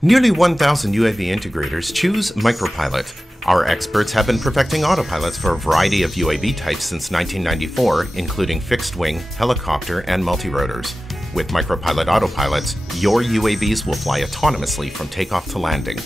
Nearly 1,000 UAV integrators choose Micropilot. Our experts have been perfecting autopilots for a variety of UAV types since 1994, including fixed wing, helicopter, and multirotors. With Micropilot autopilots, your UAVs will fly autonomously from takeoff to landing.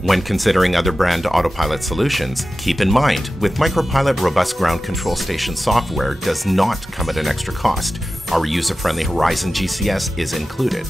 When considering other brand autopilot solutions, keep in mind, with Micropilot robust ground control station software does not come at an extra cost. Our user-friendly Horizon GCS is included.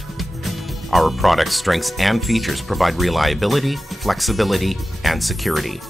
Our product strengths and features provide reliability, flexibility, and security.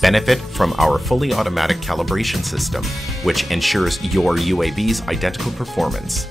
Benefit from our fully automatic calibration system, which ensures your UAV's identical performance.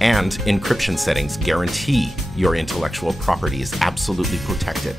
And encryption settings guarantee your intellectual property is absolutely protected.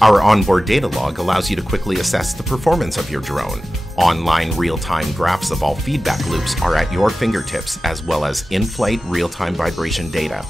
Our onboard data log allows you to quickly assess the performance of your drone. Online real-time graphs of all feedback loops are at your fingertips as well as in-flight real-time vibration data.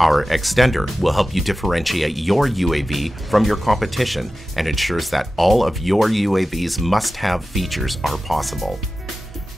Our XTENDER will help you differentiate your UAV from your competition and ensures that all of your UAV's must-have features are possible.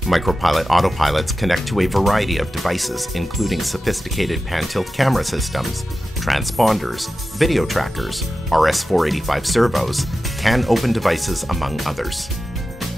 Micropilot autopilots connect to a variety of devices, including sophisticated pan-tilt camera systems, transponders, video trackers, RS-485 servos, CANopen devices, among others.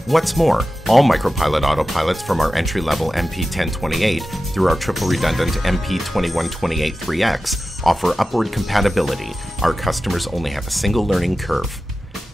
What's more, all Micropilot autopilots from our entry-level MP1028 through our triple redundant MP2128 3X offer upward compatibility. Our customers only have a single learning curve.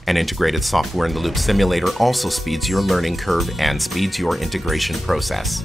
An integrated software in the loop simulator also speeds your learning curve and speeds your integration process.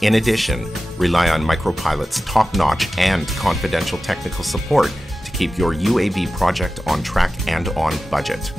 In addition, rely on Micropilot's top-notch and confidential technical support to keep your UAV project on track and on budget.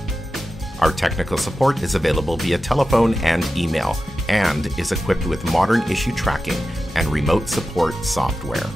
Our technical support is available via telephone and email and is equipped with modern issue tracking and remote support software.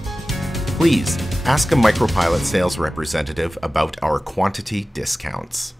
Please ask a Micropilot sales representative about our quantity discounts.